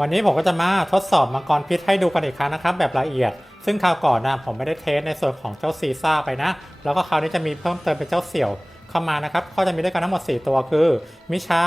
วันนี้ผมก็จะมาทดสอบมังกรพิษให้ดูกันอีกครั้งนะครับ แบบละเอียด ซึ่งคราวก่อนนะผมไม่ได้เทสในส่วนของเจ้าซีซ่าไปนะ แล้วก็คราวนี้จะมีเพิ่มเติมเป็นเจ้าเสี่ยวเข้ามานะครับ ก็จะมีด้วยกันทั้งหมด 4 ตัวคือ มิชา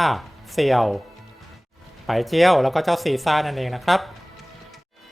เสี่ยวไปเจียว แล้วก็เจ้าซีซ่านั่นเองนะครับ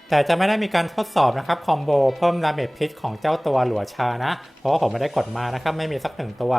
แต่จะไม่ได้มีการทดสอบนะครับคอมโบเพิ่มดาเมจพิษของเจ้าตัวหลัวชานะ เพราะว่าผมไม่ได้กดมานะครับไม่มีสักหนึ่งตัว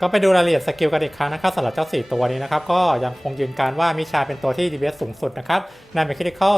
ก็ไปดูรายละเอียดสกิลกันอีกครั้งนะครับสำหรับเจ้า 4 ตัวนี้นะครับ ก็ยังคงยืนการว่ามิชาเป็นตัวที่ DPS สูงสุดนะครับนำไปคริติคอล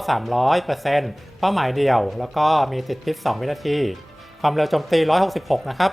300%เป้าหมายเดียว แล้วก็มีติดพิษ2วินาที ความเร็วโจมตี 166 นะครับ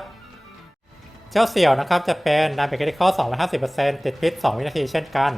เจ้าเสี่ยวนะครับจะเป็นดาเมจคริติคอล250%ติดพิษ 2 วินาทีเช่นกัน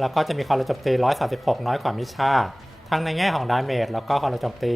แล้วก็จะมีความเร็วโจมตี 136 น้อยกว่ามิชา ทั้งในแง่ของดาเมจแล้วก็ความเร็วโจมตี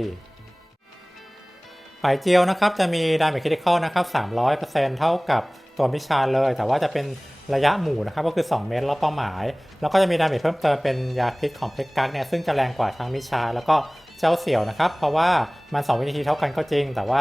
ฝ่ายเจียวนะครับจะมีดาเมจคริติคอลนะครับ300%เท่ากับ ตัวมิชาเลย แต่ว่าจะเป็นระยะหมู่นะครับก็คือ 2 เมตรรอบเป้าหมาย แล้วก็จะมีดาเมจเพิ่มเติมเป็นยาพิษของเพกกัสเนี่ยซึ่งจะแรงกว่าทั้งมิชา แล้วก็เจ้าเสี่ยวนะครับ เพราะว่ามัน 2 วินาทีเท่ากันก็จริง แต่ว่า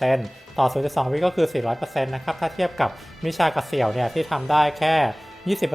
40%ต่อ 0.2 วิก็คือ 400%นะครับถ้าเทียบกับมิชากับเสี่ยวเนี่ยที่ทำได้แค่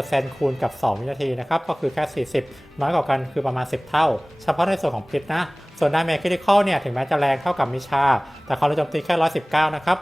20%คูณกับ 2 วินาทีนะครับก็คือแค่ 40 น้อยกว่ากันคือประมาณ 10 เท่า เฉพาะในส่วนของพิษนะส่วนดาเมจคริติคอลเนี่ยถึงแม้จะแรงเท่ากับมิชา แต่ควาโจมตีแค่ 119 นะครับ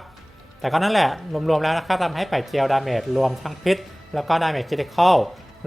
แต่ก็นั่นแหละ รวมๆแล้วนะครับทำให้ไปเจียวดาเมจรวมทั้งพิษ แล้วก็ดาเมจคริติคอล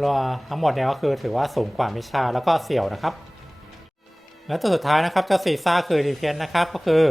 รวมทั้งหมดเนี่ยก็คือถือว่าสูงกว่ามิชาแล้วก็เสี่ยวนะครับ และตัวสุดท้ายนะครับเจ้าซีซ่าคือดีเพนนะครับก็คือ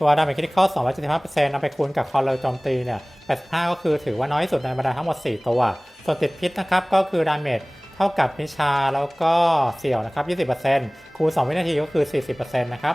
ตัวดาเมจคริติคอล275%นำไปคูณกับความเร็วโจมตีเนี่ย85 ก็คือถือว่าน้อยสุดในบรรดาทั้งหมด 4 ตัว ส่วนติดพิษนะครับก็คือดาเมจเท่ากับมิชาแล้วก็เสี่ยวนะครับ20%คูณ2วินาทีก็คือ 40%นะครับ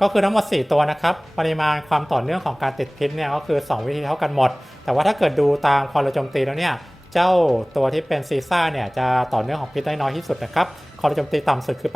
ก็คือทั้งหมด 4 ตัวนะครับ ปริมาณความต่อเนื่องของการติดพิษเนี่ยก็คือ 2 วิธีเท่ากันหมด แต่ว่าถ้าเกิดดูตามความเร็วโจมตีแล้วเนี่ย เจ้าตัวที่เป็นซีซ่าเนี่ยจะต่อเนื่องของพิษได้น้อยที่สุดนะครับ ความเร็วโจมตีต่ำสุดคือ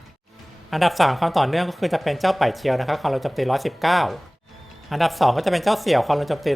85 อันดับ 3 ความต่อเนื่องก็คือจะเป็นเจ้าไป่เชียวนะครับ ความเร็วโจมตี 119 อันดับ 2 ก็จะเป็นเจ้าเสี่ยว ความเร็วโจมตี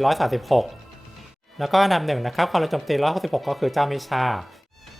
136 แล้วก็อันดับ1นะครับ ความเร็วโจมตี 166 ก็คือเจ้ามิชา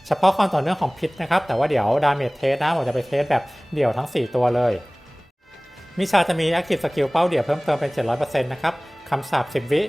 เฉพาะความต่อเนื่องของพิษนะครับ แต่ว่าเดี๋ยวดาเมจเทสนะผมจะไปเทสแบบเดี่ยวทั้ง 4 ตัวเลย มิชาจะมี Active Skill เป้าเดี่ยวเพิ่มเติมเป็น700%นะครับคำสาป10 วิ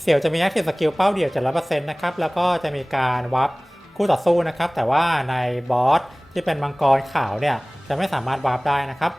เสี่ยวจะมี Active Skill เป้าเดี่ยว700%นะครับแล้วก็จะมีการวับคู่ต่อสู้นะครับ แต่ว่าในบอสที่เป็นมังกรขาวเนี่ยจะไม่สามารถวาร์ปได้นะครับ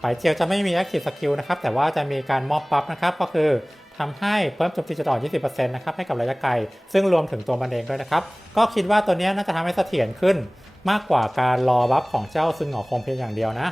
ไปเจียวจะไม่มี Active Skill นะครับแต่ว่าจะมีการมอบบัฟนะครับก็คือทำให้เพิ่มโจมตีจุดอ่อน 20%นะครับให้กับระยะไกล ซึ่งรวมถึงตัวมันเองด้วยนะครับ ก็คิดว่าตัวนี้น่าจะทำให้เสถียรขึ้น มากกว่าการรอบัฟของเจ้าซึงหงอคงเพียงอย่างเดียวนะ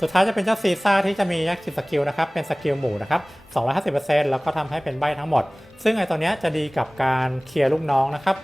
สุดท้ายจะเป็นเจ้าซีซ่าที่จะมียักษ์สกิลนะครับ เป็นสกิลหมู่นะครับ 250%แล้วก็ทำให้เป็นใบทั้งหมด ซึ่งไอตัวเนี้ยจะดีกับการเคลียร์ลูกน้องนะครับ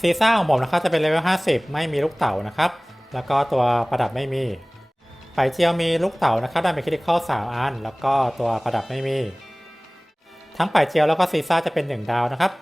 ซีซ่าของผมนะครับจะเป็นเลเวล 50 ไม่มีลูกเต๋านะครับ แล้วก็ตัวประดับไม่มี ไปเจียวมีลูกเต๋านะครับได้เป็นคริติคอล3อัน แล้วก็ตัวประดับไม่มี ทั้งไปเจียวแล้วก็ซีซ่าจะเป็น 1 ดาวนะครับ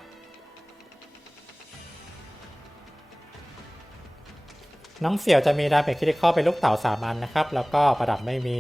น้องเสี่ยวจะมีดาเมจคริติคอลเป็นลูกเต๋า3อันนะครับ แล้วก็ประดับไม่มี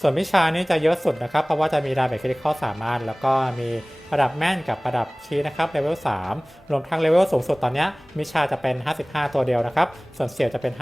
ส่วนมิชานี่จะเยอะสุดนะครับ เพราะว่าจะมีดาเมจคริติคอล3อันแล้วก็มีประดับแม่นกับประดับคีนะครับเลเวล3รวมทั้งเลเวลสูงสุดตอนนี้มิชาจะเป็น 55 ตัวเดียวนะครับ ส่วนเสี่ยวจะเป็น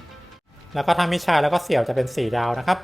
50 แล้วก็ทั้งมิชาแล้วก็เสี่ยวจะเป็น 4 ดาวนะครับ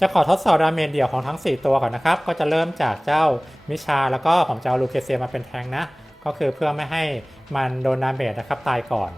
จะขอทดสอบดาเมจเดี่ยวของทั้ง 4 ตัวก่อนนะครับ ก็จะเริ่มจากเจ้ามิชาแล้วก็ผมจะเอาลูเคเซียมาเป็นแทงนะ ก็คือเพื่อไม่ให้มันโดนดาเมจนะครับตายก่อน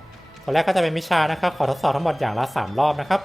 ตัวแรกก็จะเป็นมิชานะครับ ขอทดสอบทั้งหมดอย่างละ 3 รอบนะครับ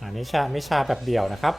อันนี้ชามิชาแบบเดี่ยวนะครับ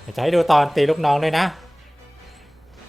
เดี๋ยวจะให้ดูตอนตีลูกน้องด้วยนะ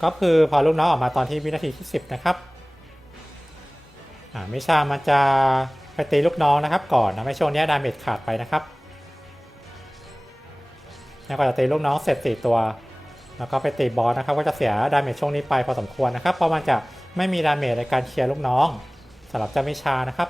ก็คือพอลูกน้องออกมาตอนที่วินาทีที่ 10 นะครับอ่ามิชามันจะไปตีลูกน้องนะครับ ก่อนนะไม่ช่วงนี้ดาเมจขาดไปนะครับแล้วก็จะตีลูกน้องเสร็จ4ตัว แล้วก็ไปตีบอสนะครับก็จะเสียดาเมจช่วงนี้ไปพอสมควรนะครับเพราะมันจะไม่มีดาเมจในการเคลียร์ลูกน้องสำหรับเจ้ามิชานะครับ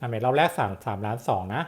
ดาเมจรอบแรก3 3ล้าน2นะ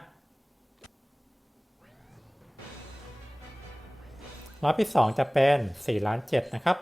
รอบที่2จะเป็น4ล้าน7นะครับ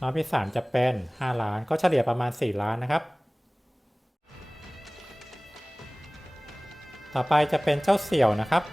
รอบที่3จะเป็น5ล้านก็เฉลี่ยประมาณ4ล้านนะครับ ต่อไปจะเป็นเจ้าเสี่ยวนะครับ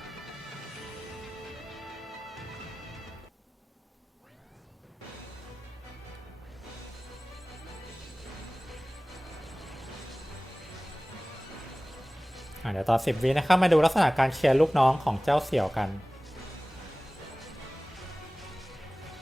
เดี๋ยวตอน10วินะครับมาดูลักษณะการเคลียร์ลูกน้องของเจ้าเสี่ยวกัน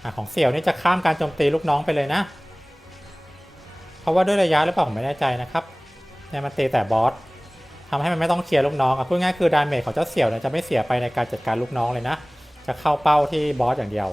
อของเสี่ยวนี่จะข้ามการโจมตีลูกน้องไปเลยนะ เพราะว่าด้วยระยะหรือเปล่าผมไม่แน่ใจนะครับเนี่ยมันตีแต่บอส ทำให้มันไม่ต้องเคลียร์ลูกน้องอะพูดง่ายคือดาเมจของเจ้าเสี่ยวเนี่ยจะไม่เสียไปในการจัดการลูกน้องเลยนะ จะเข้าเป้าที่บอสอย่างเดียว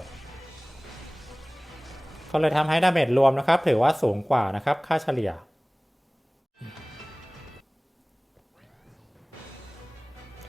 ก็เลยทำให้ดาเมจรวมนะครับ ถือว่าสูงกว่านะครับ ค่าเฉลี่ย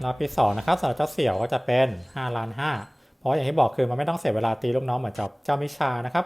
รอบที่สองนะครับสำหรับเจ้าเสี่ยวก็จะเป็น5ล้าน5เพราะอย่างที่บอกคือมันไม่ต้องเสียเวลาตีลูกน้องเหมือนกับเจ้ามิชานะครับ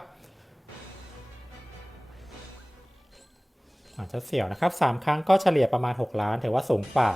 จ้าเสี่ยวนะครับสามครั้งก็เฉลี่ยประมาณ 6 ล้าน ถือว่าสูงกว่า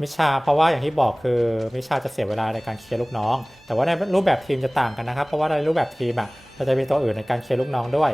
มิชา เพราะว่าอย่างที่บอกคือมิชาจะเสียเวลาในการเคลียร์ลูกน้อง แต่ว่าในรูปแบบทีมจะต่างกันนะครับ เพราะว่าในรูปแบบทีมอะเราจะมีตัวอื่นในการเคลียร์ลูกน้องด้วย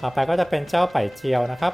ต่อไปก็จะเป็นเจ้าไป่เจียวนะครับ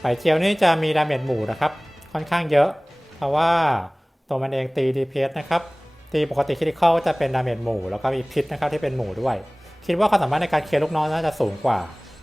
ไผ่เจียวนี่จะมีดาเมจหมู่นะครับ ค่อนข้างเยอะ เพราะว่าตัวมันเองตี DPS นะครับตีปกติคริติคอลจะเป็นดาเมจหมู่แล้วก็มีพิษนะครับที่เป็นหมู่ด้วย คิดว่าความสามารถในการเคลียร์ลูกน้องน่าจะสูงกว่า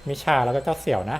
มิชาแล้วก็เจ้าเสี่ยวนะ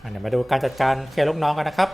อะเดี๋ยวมาดูการจัดการเคลียร์ลูกน้องกันนะครับ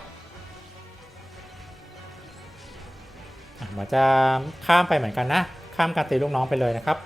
อะมันจะข้ามไปเหมือนกันนะ ข้ามการตีลูกน้องไปเลยนะครับ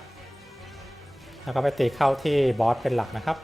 แล้วก็ไปตีเข้าที่บอสเป็นหลักนะครับ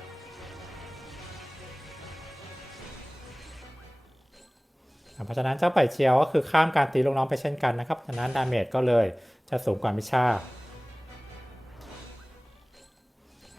เพราะฉะนั้นเจ้าไผ่เชียวก็คือข้ามการตีลูกน้องไปเช่นกันนะครับ ฉะนั้นดาเมจก็เลยจะสูงกว่ามิชา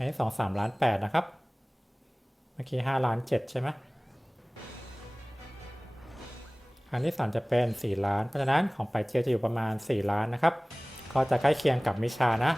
อันนี้สองสามล้านแปดนะครับ เมื่อกี้ห้าล้านเจ็ดใช่ไหมอันที่สามจะเป็นสี่ล้าน เพราะฉะนั้นของไผ่เชียจะอยู่ประมาณสี่ล้านนะครับ ก็จะใกล้เคียงกับมิชานะ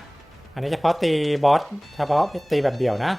อันนี้เฉพาะตีบอสเฉพาะตีแบบเดี่ยวนะ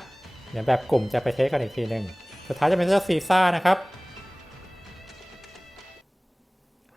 เดี๋ยวแบบกลุ่มจะไปเทสกันอีกทีหนึ่งสุดท้ายจะเป็นเจ้าซีซ่านะครับ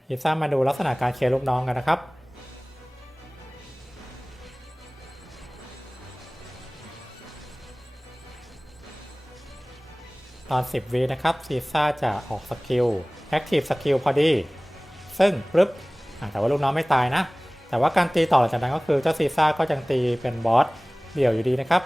ยิซ่ามาดูลักษณะการเคลียร์ลูกน้องกันนะครับ ตอน 10วีนะครับซีซ่าจะออกสกิล Active Skill พอดี ซึ่งปึ๊บแต่ว่าลูกน้องไม่ตายนะ แต่ว่าการตีต่อหลังจากนั้นก็คือเจ้าซีซ่าก็ยังตีเป็นบอสเดี่ยวอยู่ดีนะครับ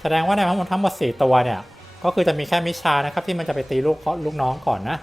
แสดงว่าในทั้งหมดทั้งหมด4ตัวเนี่ย ก็คือจะมีแค่มิชานะครับที่มันจะไปตีลูกลูกน้องก่อนนะ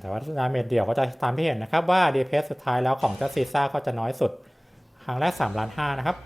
แต่ว่าดาเมจเดี่ยวก็จะตามที่เห็นนะครับว่า DPS สุดท้ายแล้วของเจ้าซีซ่าก็จะน้อยสุด ครั้งแรก3ล้าน5นะครับ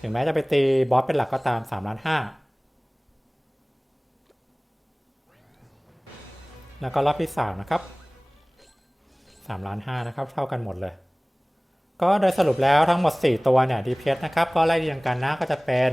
ถึงแม้จะไปตีบอสเป็นหลักก็ตาม3ล้าน5แล้วก็รอบที่ 3 นะครับ3ล้าน5นะครับ เท่ากันหมดเลย ก็โดยสรุปแล้วทั้งหมด 4 ตัวเนี่ย DPS นะครับ ก็ไล่เรียงกันนะก็จะเป็น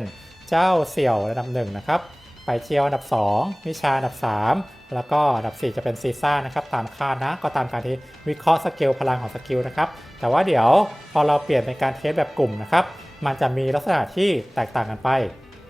เจ้าเสี่ยวระดับ1นะครับ ไปเชียวอันดับ 2 วิชาอันดับ 3 แล้วก็อันดับ 4 จะเป็นซีซ่านะครับตามคาดนะ ก็ตามการที่วิเคราะห์สกิลพลังของสกิลนะครับ แต่ว่าเดี๋ยวพอเราเปลี่ยนเป็นการเทสแบบกลุ่มนะครับ มันจะมีลักษณะที่แตกต่างกันไป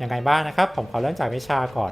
ยังไงบ้างนะครับ ผมขอเริ่มจากวิชาก่อน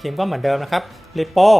ทีมก็เหมือนเดิมนะครับลิโป้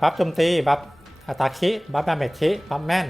บัฟโจมตี บัฟอัตาคิ บัฟดาเมจคิบัฟแม่น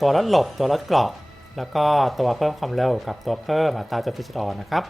ตัวลดหลบ ตัวลดเกราะ แล้วก็ตัวเพิ่มความเร็วกับตัวเพิ่มอัตราโจมตีจุดอ่อนนะครับ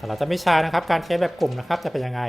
สำหรับจ้ามิชานะครับ การเทสแบบกลุ่มนะครับจะเป็นยังไง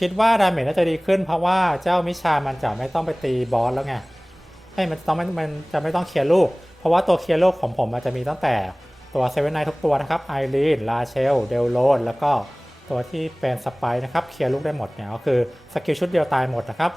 คิดว่าดาเมจน่าจะดีขึ้น เพราะว่าเจ้ามิชามันจะไม่ต้องไปตีบอสแล้วไงให้มันต้องมันมันจะไม่ต้องเคลียร์ลูก เพราะว่าตัวเคลียร์ลูกของผมมันจะมีตั้งแต่ตัวเซเว่นไนทุกตัวนะครับไอรีนลาเชลเดลโลนแล้วก็ตัวที่เป็นสไปนะครับเคลียร์ลูกได้หมดเนี่ยก็คือสกิลชุดเดียวตายหมดนะครับ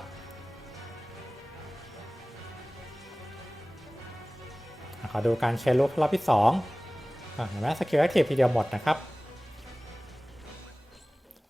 ขอดูการเคลียร์ลูกรอบที่2อะเห็นไหมสกิลแอคทีฟทีเดียวหมดนะครับ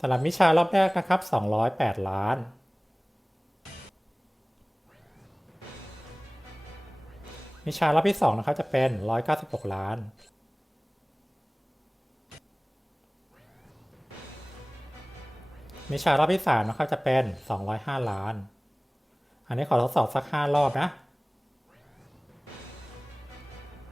สำหรับมิชารอบแรกนะครับ 208 ล้านมิชารอบที่ 2 นะครับจะเป็น 196 ล้านมิชารอบที่ 3 นะครับจะเป็น 205 ล้าน อันนี้ขอทดสอบสัก 5 รอบนะ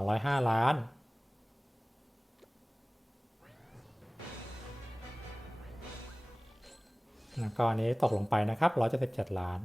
205 ล้าน แล้วก็อันนี้ตกลงไปนะครับ177 ล้าน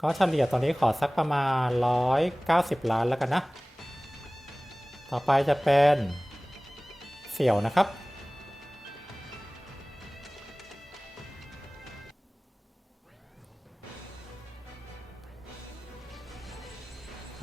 ก็เฉลี่ยตอนนี้ขอสักประมาณ 190 ล้านแล้วกันนะ ต่อไปจะเป็นเสี่ยวนะครับ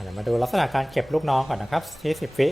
เดี๋ยวมาดูลักษณะการเก็บลูกน้องก่อนนะครับที่สิบวิ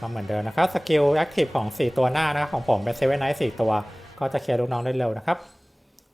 ก็เหมือนเดิมนะครับสกิลแอคทีฟของ 4 ตัวหน้านะครับของผมเป็นเซเว่นไนท์4ตัว ก็จะเคลียร์ลูกน้องได้เร็วนะครับ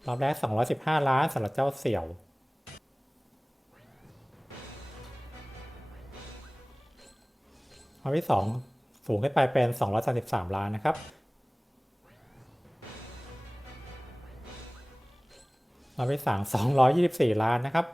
รอบแรก 215 ล้านสำหรับเจ้าเสี่ยว รอบที่ 2 สูงขึ้นไปเป็น 233 ล้านนะครับรอบที่สาม224 ล้านนะครับ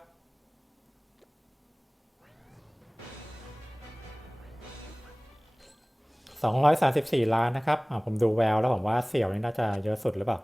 234 ล้านนะครับผมดูแววแล้วผมว่าเสี่ยวนี่น่าจะเยอะสุดหรือเปล่า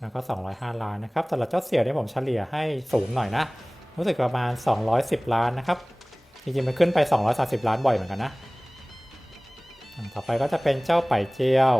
แล้วก็ 205 ล้านนะครับสำหรับเจ้าเสี่ยวนี่ผมเฉลี่ยให้สูงหน่อยนะ รู้สึกประมาณ 210 ล้านนะครับ จริงๆมันขึ้นไป 230 ล้านบ่อยเหมือนกันนะ ต่อไปก็จะเป็นเจ้าไปเจียว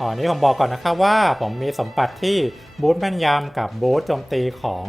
อ๋อนี้ผมบอกก่อนนะครับว่าผมมีสมบัติที่บูทแม่นยำกับบูทโจมตีของ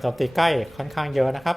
โจมตีใกล้ค่อนข้างเยอะนะครับ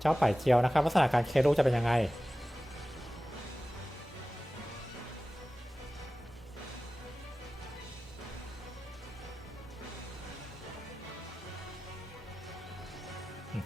เจ้าป่ายเจียวนะครับลักษณะการเคลูจะเป็นยังไง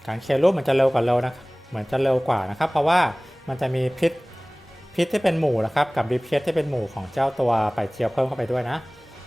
การเคลียร์รูปมันจะเร็วกว่าเร็วนะเหมือนจะเร็วกว่านะครับ เพราะว่ามันจะมีพิษ พิษที่เป็นหมู่นะครับกับรีเพสที่เป็นหมู่ของเจ้าตัวไปเชียวเพิ่มเข้าไปด้วยนะ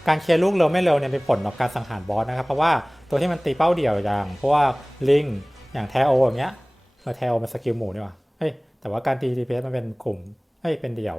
การเคลียร์ลูกเร็วไม่เร็วเนี่ยมีผลต่อการสังหารบอสนะครับเพราะว่าตัวที่มันตีเป้าเดี่ยวอย่างเพราะว่าลิงอย่างแทโออย่างเงี้ยเออแทโอมันสกิลหมู่นี่ว่าเฮ้ยแต่ว่าการตีรีเพสมันเป็นกลุ่มเฮ้ยเป็นเดี่ยว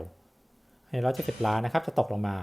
ให้ร้อยเจ็ดสิบล้านนะครับจะตกลงมา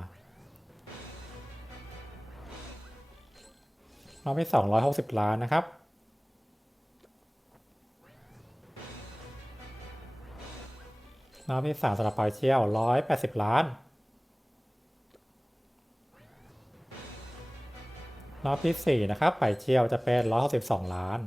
รอบที่สองร้อยหกสิบล้านนะครับ รอบที่สามสำหรับปาเชียวร้อยแปดสิบล้าน รอบที่สี่นะครับปาเชียวจะเป็นร้อยหกสิบสองล้าน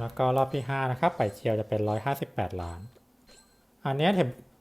แล้วก็รอบที่ห้านะครับปาเชียวจะเป็นร้อยห้าสิบแปดล้าน อันนี้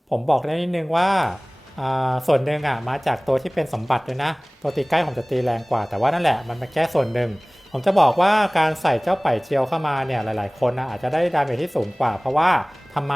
ผมบอกได้นิดนึงว่าอ่า ส่วนหนึ่งอะมาจากตัวที่เป็นสมบัติด้วยนะ ตัวตีใกล้ผมจะตีแรงกว่า แต่ว่านั่นแหละมันเป็นแค่ส่วนหนึ่ง ผมจะบอกว่าการใส่เจ้าไป่เจียวเข้ามาเนี่ยหลาย ๆ คนนะอาจจะได้ดาเมจที่สูงกว่า เพราะว่าทำไม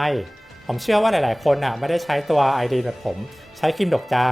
ผมเชื่อว่าหลาย ๆ คนนะไม่ได้ใช้ตัวไอรีนแบบผมใช้ครีมดอกจา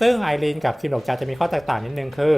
ซึ่งไอรีนกับครีมดอกจาจะมีข้อแตกต่างนิดนึงคือ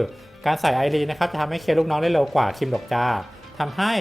การใส่ไอรีนนะครับจะทำให้เคลียร์ลูกน้องได้เร็วกว่าครีมดอกจาทำให้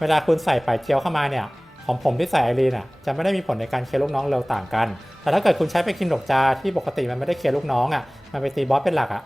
เวลาคุณใส่ไป่เจียวเข้ามาเนี่ยของผมที่ใส่ไอรีนอะจะไม่ได้มีผลในการเคลียร์ลูกน้องเร็วต่างกัน แต่ถ้าเกิดคุณใช้เป็นครีมดอกจาที่ปกติมันไม่ได้เคลียร์ลูกน้องอะมันไปตีบอสเป็นหลักอะ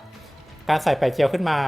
การใส่ไป่เจียวขึ้นมา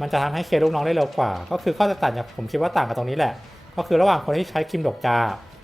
มันจะทำให้เคลียร์ลูกน้องได้เร็วกว่า ก็คือข้อแตกต่างเนี่ยผมคิดว่าต่างกันตรงนี้แหละ ก็คือระหว่างคนที่ใช้ครีมดอกจา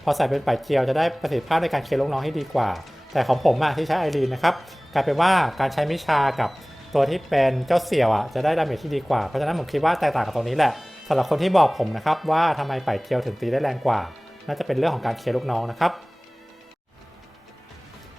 พอใส่เป็นป่ายเจียวจะได้ประสิทธิภาพในการเคลียร์ลูกน้องให้ดีกว่า แต่ของผมอะที่ใช้ไอรีนนะครับกลายเป็นว่าการใช้มิชากับตัวที่เป็นเจ้าเสี่ยวอะจะได้ดาเมจที่ดีกว่า เพราะฉะนั้นผมคิดว่าแตกต่างกับตรงนี้แหละสำหรับคนที่บอกผมนะครับว่าทำไมป่ายเจียวถึงตีได้แรงกว่า น่าจะเป็นเรื่องของการเคลียร์ลูกน้องนะครับ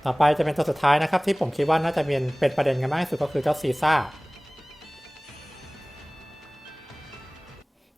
ต่อไปจะเป็นตัวสุดท้ายนะครับที่ผมคิดว่าน่าจะเป็นเป็นประเด็นกันมากที่สุดก็คือเจ้าซีซ่า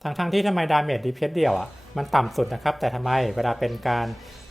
ทั้งทั้งๆที่ทำไมดาเมจดีเพสเดียวอะมันต่ำสุดนะครับ แต่ทำไมเวลาเป็นการ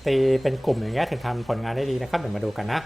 ตีเป็นกลุ่มอย่างเงี้ยถึงทำผลงานได้ดีนะครับเดี๋ยวมาดูกันนะ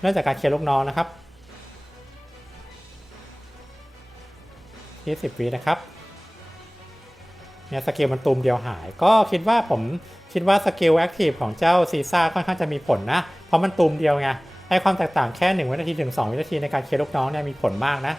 เนื่องจากการเคลียร์ลูกน้องนะครับ20วินะครับเนี่ยสกิลมันตูมเดียวหาย ก็คิดว่าผมคิดว่าสกิลแอคทีฟของเจ้าซีซ่าค่อนข้างจะมีผลนะ เพราะมันตูมเดียวไงไอความแตกต่างแค่ 1 วินาทีถึง 2 วินาทีในการเคลียร์ลูกน้องเนี่ยมีผลมากนะ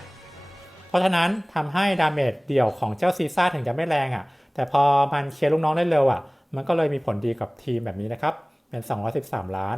เพราะฉะนั้นทำให้ดาเมจเดี่ยวของเจ้าซีซ่าถึงจะไม่แรงอะ่ะ แต่พอมันเคลียร์ลูกน้องได้เร็วอะ่ะ มันก็เลยมีผลดีกับทีมแบบนี้นะครับ เป็น 213 ล้าน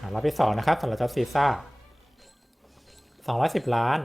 อ่ารอบที่2นะครับสำหรับเจ้าซีซ่า210 ล้าน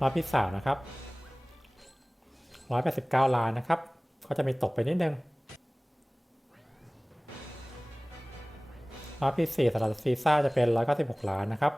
รอบที่3นะครับ 189 ล้านนะครับ ก็จะมีตกไปนิดนึง รอบที่ 4สำหรับซีซ่าจะเป็น 196 ล้านนะครับ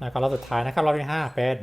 แล้วก็รอบสุดท้ายนะครับรอบที่ 5 เป็น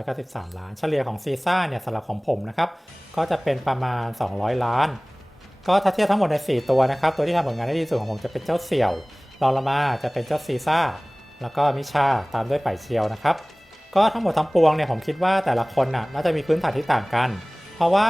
193 ล้าน เฉลี่ยของซีซ่าเนี่ยสำหรับของผมนะครับ ก็จะเป็นประมาณ 200 ล้าน ก็ถ้าเทียบทั้งหมดใน 4 ตัวนะครับ ตัวที่ทำผลงานได้ดีสุดของผมจะเป็นเจ้าเสี่ยวรอลมาจะเป็นเจ้าซีซ่า แล้วก็มิชาตามด้วยไปเชียวนะครับ ก็ทั้งหมดทั้งปวงเนี่ยผมคิดว่าแต่ละคนน่ะน่าจะมีพื้นฐานที่ต่างกัน เพราะว่า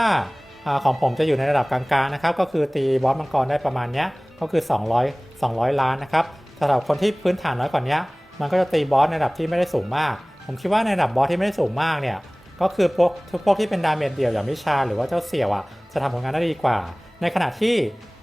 ของผมจะอยู่ในระดับกลางๆนะครับก็คือตีบอสมังกรได้ประมาณเนี้ยก็คือ 200 200 ล้านนะครับสำหรับคนที่พื้นฐานน้อยกว่านี้มันก็จะตีบอสในระดับที่ไม่ได้สูงมาก ผมคิดว่าในระดับบอสที่ไม่ได้สูงมากเนี่ยก็คือพวกทุกพวกที่เป็นดาเมจเดี่ยวอย่างมิชา หรือว่าเจ้าเสี่ยวอะจะทำผลงานได้ดีกว่า ในขณะที่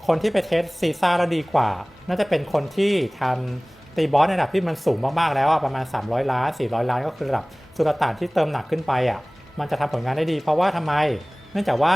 คนที่ไปเทสซีซ่าแล้วดีกว่า น่าจะเป็นคนที่ทำตีบอสในระดับที่มันสูงมากๆแล้วอะประมาณ 300 ล้าน 400 ล้าน ก็คือระดับสุลต่านที่เติมหนักขึ้นไปอะมันจะทำผลงานได้ดี เพราะว่าทำไม เนื่องจากว่า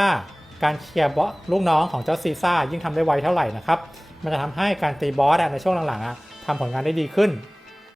การเคลียร์บอสลูกน้องของเจ้าซีซ่ายิ่งทำได้ไวเท่าไหร่นะครับ มันจะทำให้การตีบอสในช่วงหลังๆอะทำผลงานได้ดีขึ้น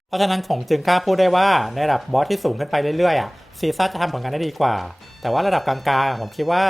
เพราะฉะนั้นผมจึงกล้าพูดได้ว่าในระดับบอสที่สูงขึ้นไปเรื่อยๆอะซีซ่าจะทำผลงานได้ดีกว่า แต่ว่าระดับกลางๆผมคิดว่า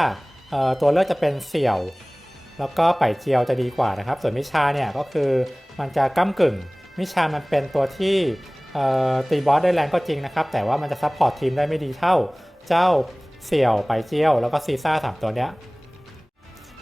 ตัวเลือกจะเป็นเสี่ยว แล้วก็ไป่เจียวจะดีกว่านะครับ ส่วนมิชาเนี่ยก็คือมันจะก้ากึ่ง มิชามันเป็นตัวที่ตีบอสได้แรงก็จริงนะครับ แต่ว่ามันจะซัพพอร์ตทีมได้ไม่ดีเท่าเจ้าเสี่ยวไปเจียว แล้วก็ซีซ่าสามตัวเนี้ย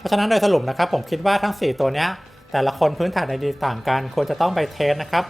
เพราะฉะนั้นโดยสรุปนะครับผมคิดว่าทั้ง 4 ตัวเนี้ยแต่ละคนพื้นฐานในดีต่างกัน ควรจะต้องไปเทสนะครับ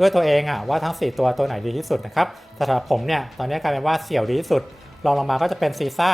ด้วยตัวเองอะว่าทั้ง 4 ตัวตัวไหนดีที่สุดนะครับแต่สำหรับผมเนี่ยตอนนี้กลายเป็นว่าเสี่ยวดีที่สุดรองลงมาก็จะเป็นซีซ่า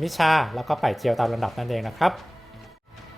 มิชา แล้วก็ไปเจียวตามลำดับนั่นเองนะครับ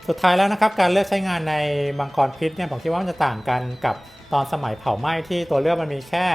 สุดท้ายแล้วนะครับการเลือกใช้งานในมังกรพิษเนี่ยผมคิดว่ามันจะต่างกันกับตอนสมัยเผาไหม้ที่ตัวเลือกมันมีแค่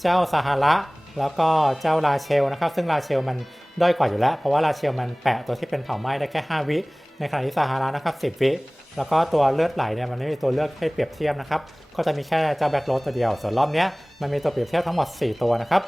เจ้าซาฮาระแล้วก็เจ้าราเชลนะครับ ซึ่งราเชลมัน ด้อยกว่าอยู่แล้ว เพราะว่าราเชลมันแปะตัวที่เป็นเผาไหม้ได้แค่ 5 วิ ในขณะที่ซาฮาระนะครับ 10 วิ แล้วก็ตัวเลือดไหลเนี่ยมันไม่มีตัวเลือกให้เปรียบเทียบนะครับ ก็จะมีแค่เจ้าแบ็คโรสตัวเดียว ส่วนรอบเนี้ยมันมีตัวเปรียบเทียบทั้งหมด 4 ตัวนะครับ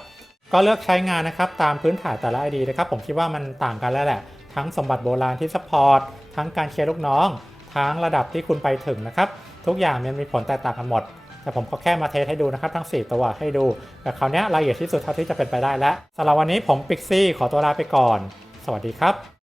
ก็เลือกใช้งานนะครับตามพื้นฐานแต่ละ ID นะครับ ผมคิดว่ามันต่างกันแล้วแหละ ทั้งสมบัติโบราณที่ซัพพอร์ต ทั้งการเคลียร์ลูกน้อง ทั้งระดับที่คุณไปถึงนะครับ ทุกอย่างมันมีผลแตกต่างกันหมด แต่ผมก็แค่มาเทสให้ดูนะครับทั้ง 4 ตัวให้ดู แต่คราวนี้ยละเอียดที่สุดเท่าที่จะเป็นไปได้แล้วสำหรับวันนี้ผมปิกซี่ขอตัวลาไปก่อน สวัสดีครับ